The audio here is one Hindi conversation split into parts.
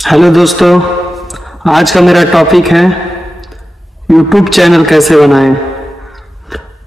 हेलो दोस्तों, आज का मेरा टॉपिक है यूट्यूब चैनल कैसे बनाएँ?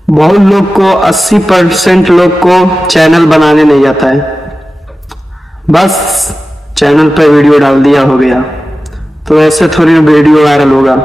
बहुत लोग को 80 परसेंट लोग को चैनल बनाने नहीं आता है। बस चैनल पर वीडियो डाल दिया हो गया। तो ऐसे थोड़ी वीडियो वायरल होगा।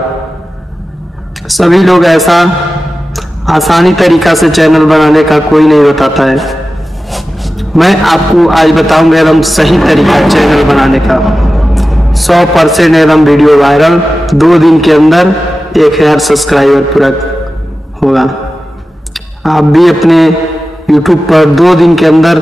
सभी लोग ऐसा आसानी तरीका से चैनल बनाने का कोई नहीं बताता है। मैं आपको आज बताऊँगा एकदम सही तरीका चैनल बनाने का। सौ परसेंट एकदम वीडियो वायरल दो दिन के अंदर एक हज़ार सब्सक्राइबर पूरा होगा। आप भी अपने YouTube पर दो दिन के अंदर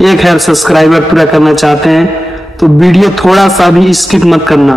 एक हज़ार सब्सक्राइबर पूरा करना चाहते हैं तो वीडियो थोड़ा सा भी स्किप मत करना।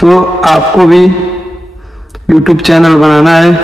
तो आपको भी YouTube चैनल बनाना है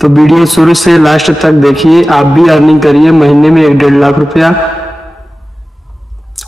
तो वीडियो शुरू से लास्ट तक देखिए। आप भी अर्निंग करिए, महीने में एक डेढ़ लाख रुपया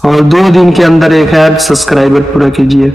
और दो दिन के अंदर एक हज़ार सब्सक्राइबर पूरा कीजिए।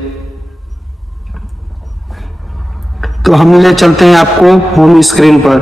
तो हम ले चलते हैं आपको होम स्क्रीन पर।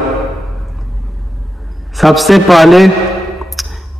सबसे पहले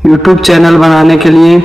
YouTube चैनल बनाने के लिए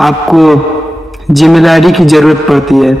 आपको जीमेल आईडी की ज़रूरत पड़ती है।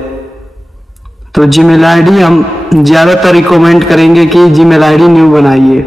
तो जीमेल आईडी हम ज़्यादातर रिकमेंड करेंगे कि जीमेल आईडी न्यू बनाइए।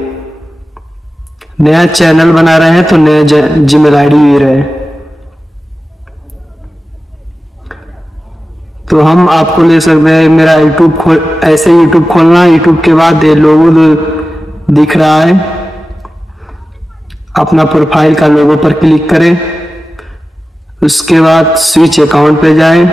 नया चैनल बना रहे हैं तो नया जीमेल आईडी भी रहे। तो हम आपको ले सकते हैं, मेरा यूट्यूब खोल, ऐसे यूट्यूब खोलना यूट्यूब के बाद ये लोगो दिख रहा है। अपना प्रोफ़ाइल का लोगो पर क्लिक करें। उसके बाद स्विच अकाउंट पे जाएँ।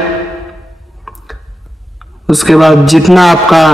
उसके बाद जितना आपका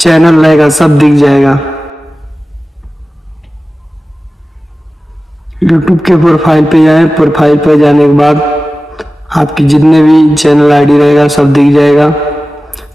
चैनल रहेगा, सब दिख जाएगा। यूट्यूब के प्रोफ़ाइल पे जाएँ प्रोफ़ाइल पे जाने के बाद आपकी जितने भी चैनल आईडी रहेगा, सब दिख जाएगा।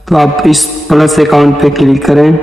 तो आप इस प्लस अकाउंट पे क्लिक करें।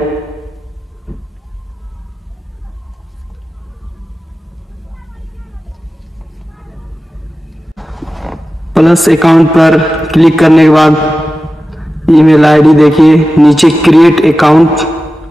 प्लस अकाउंट पर क्लिक करने के बाद ईमेल आईडी देखिए, नीचे क्रिएट अकाउंट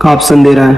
का ऑप्शन दे रहा है।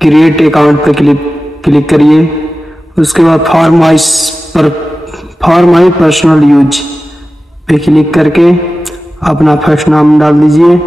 क्रिएट अकाउंट पर क्लिक क्लिक करिए। उसके बाद फॉर माई पर फॉर माई पर्सनल यूज़ पे क्लिक करके अपना फ़र्स्ट नाम डाल दीजिए।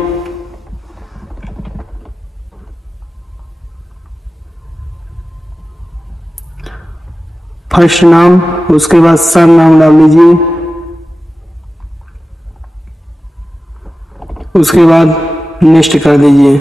फ़र्स्ट नाम, उसके बाद सर नाम डाल दीजिए। उसके बाद नेक्स्ट कर दीजिए।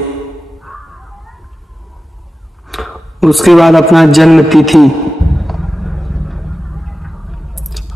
उसके बाद अपना जन्म तिथि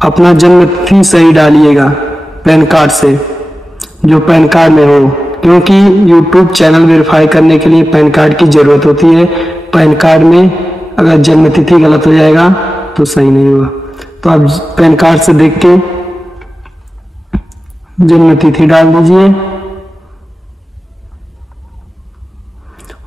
अपना जन्म तिथि सही डालिएगा। पैन कार्ड से। जो पैन कार्ड में हो। क्योंकि यूट्यूब चैनल वेरीफाई करने के लिए पैन कार्ड की ज़रूरत होती है। पैन कार्ड में अगर जन्म तिथि गलत हो जाएगा तो सही नहीं होगा। तो आप पैन कार्ड से देख के जन्म तिथि डाल दीजिए।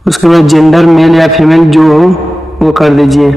उसके बाद जेंडर मेल या फीमेल जो हो, वो कर दीजिए।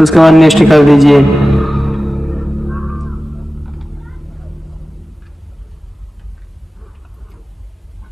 उसके बाद नेक्स्ट कर दीजिए।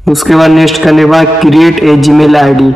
उसके बाद नेक्स्ट करने के बाद क्रिएट ए जीमेल आईडी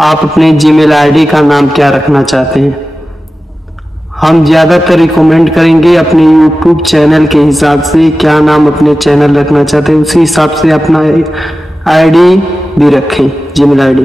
आप अपने जीमेल आईडी का नाम क्या रखना चाहते हैं? हम ज़्यादातर रिकमेंड करेंगे अपने यूट्यूब चैनल के हिसाब से क्या नाम अपने चैनल रखना चाहते हैं। उसी हिसाब से अपना आईडी भी रखें जीमेल आईडी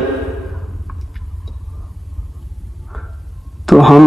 तो हम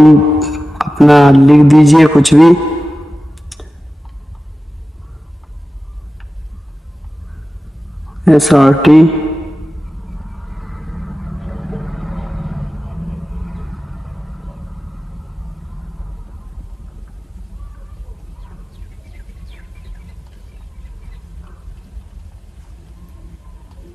अपना लिख दीजिए कुछ भी। एस आर टी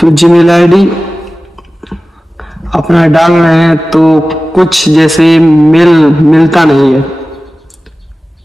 तो जीमेल आईडी अपना डाल रहे हैं तो कुछ जैसे मिल मिलता नहीं है।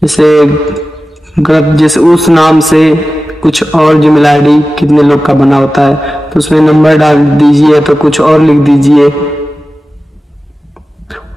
जैसे गलत, जैसे उस नाम से कुछ और जीमेल आईडी कितने लोग का बना होता है तो उसमें नंबर डाल दीजिए तो कुछ और लिख दीजिए।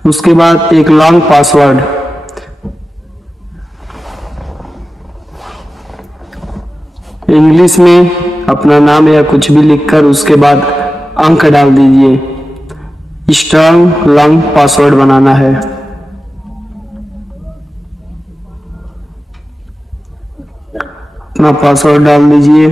उसके बाद एक लॉन्ग पासवर्ड इंग्लिश में अपना नाम या कुछ भी लिखकर उसके बाद अंक डाल दीजिए। स्ट्रॉन्ग लॉन्ग पासवर्ड बनाना है। अपना पासवर्ड डाल दीजिए।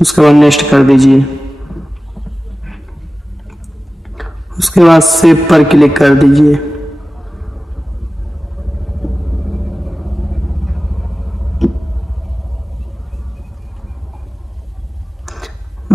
उसके बाद नेक्स्ट कर दीजिए। उसके बाद सेव पर क्लिक कर दीजिए।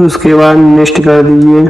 उसके बाद नेक्स्ट कर दीजिए।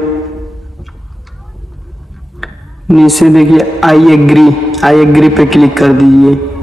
नीचे देखिए आई एग्री आई एग्री पे क्लिक कर दीजिए।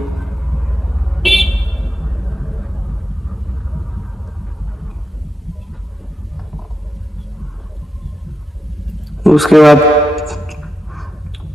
उसके बाद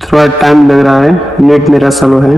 थोड़ा टाइम लग रहा है। नेट मेरा स्लो है।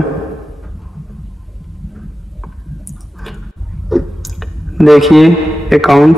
देखिए अकाउंट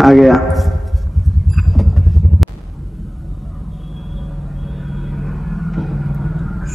आ गया।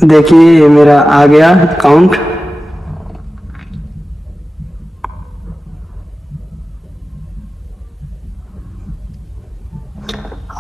देखिए, ये मेरा आ गया अकाउंट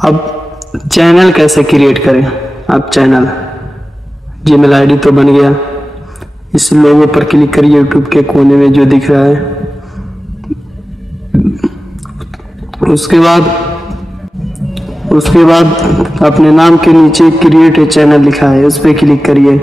अब चैनल कैसे क्रिएट करें? आप चैनल। जीमेल आईडी तो बन गया। इस लोगों पर क्लिक करिए यूट्यूब के कोने में जो दिख रहा है। उसके बाद उसके बाद अपने नाम के नीचे क्रिएट ए चैनल लिखा है। उस पर क्लिक करिए।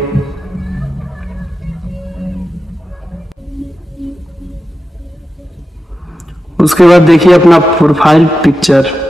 उसके बाद देखिए अपना प्रोफ़ाइल पिक्चर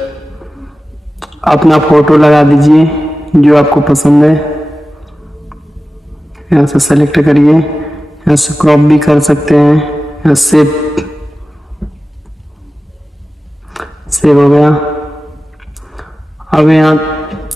अपना फ़ोटो लगा दीजिए, जो आपको पसंद है। यहाँ से सेलेक्ट करिए। यहाँ से क्रॉप भी कर सकते हैं। यहाँ से सेव हो गया। अब यहाँ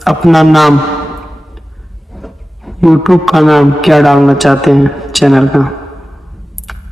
अपना नाम, YouTube का नाम क्या डालना चाहते हैं चैनल का?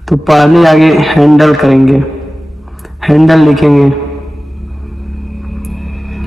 तो पहले आगे हैंडल करेंगे। हैंडल लिखेंगे।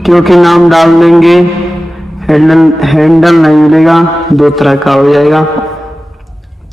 क्योंकि नाम डाल देंगे हैंडल हैंडल नहीं मिलेगा, दो तरह का हो जाएगा।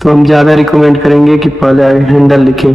तो हम ज़्यादा रिकमेंड करेंगे कि पहले हैंडल लिखें।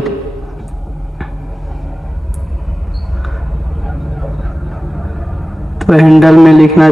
तो हैंडल में लिखना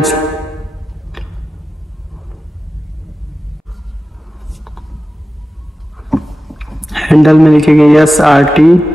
हैंडल में लिखेंगे एस आर टी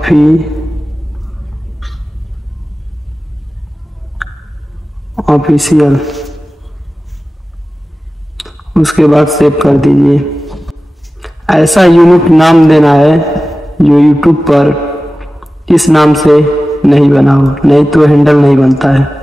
ऑफी ऑफिशियल। उसके बाद सेव कर दीजिए। ऐसा यूनिट नाम देना है जो यूट्यूब पर इस नाम से नहीं बना हो, नहीं तो हैंडल नहीं बनता है।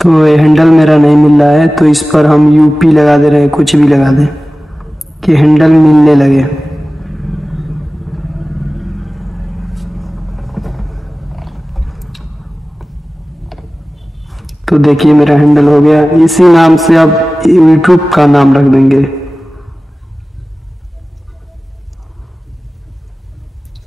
तो ये हैंडल मेरा नहीं मिल रहा है तो इस पर हम यूपी लगा दे रहे हैं, कुछ भी लगा दें, कि हैंडल मिलने लगे। तो देखिए मेरा हैंडल हो गया। इसी नाम से अब यूट्यूब का नाम रख देंगे।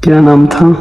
क्या नाम था?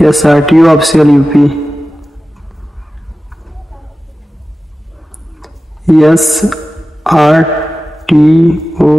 S R T official UP S R T O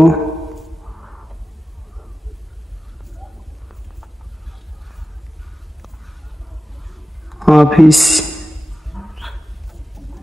office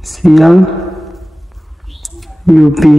CL UP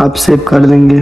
आप सेव कर देंगे।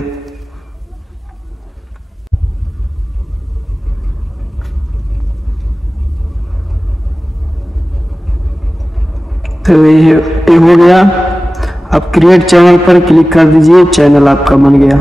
तो ये ये हो गया। अब क्रिएट चैनल पर क्लिक कर दीजिए चैनल आपका बन गया।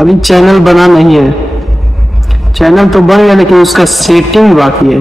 अभी चैनल बना नहीं है। चैनल तो बन गया, लेकिन उसका सेटिंग बाकी है।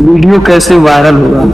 वीडियो कैसे वायरल होगा?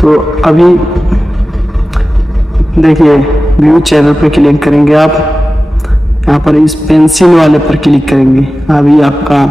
तो अभी देखिए व्यू चैनल पर क्लिक करेंगे आप। यहाँ पर इस पेंसिल वाले पर क्लिक करेंगे। अभी आपका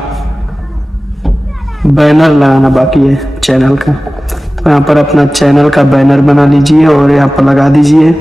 बैनर लगाना बाकी है चैनल का। यहाँ पर अपना चैनल का बैनर बना लीजिए और यहाँ पर लगा दीजिए।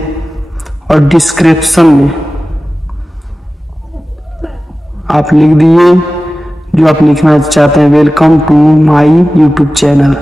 और डिस्क्रिप्शन में आप लिख दिए जो आप लिखना चाहते हैं। Welcome to my YouTube channel.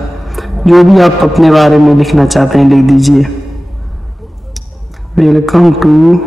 जो भी आप अपने बारे में लिखना चाहते हैं लिख दीजिए। वेलकम टू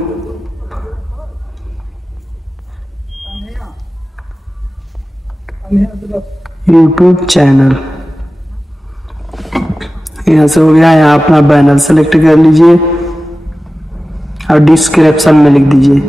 यूट्यूब चैनल यहाँ से हो गया, यहाँ अपना बैनर सेलेक्ट कर लीजिए। और डिस्क्रिप्शन में लिख दीजिए।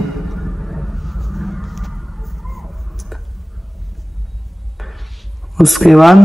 उसके बाद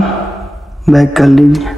बैक कर लीजिए।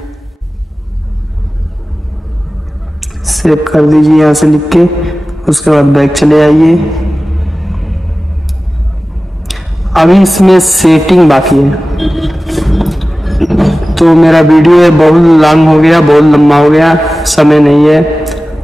सेव कर दीजिए यहाँ से लिख के। उसके बाद बैक चले आइए। अभी इसमें सेटिंग बाकी है। तो मेरा वीडियो है बहुत लॉन्ग हो गया, बहुत लंबा हो गया, समय नहीं है।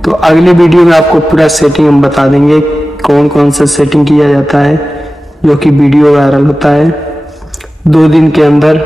तो अगले वीडियो में आपको पूरा सेटिंग हम बता देंगे कौन कौन सा सेटिंग किया जाता है, जो कि वीडियो वायरल होता है। दो दिन के अंदर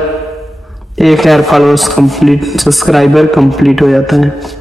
एक हज़ार फॉलोअर्स कंप्लीट सब्सक्राइबर कंप्लीट हो जाता है।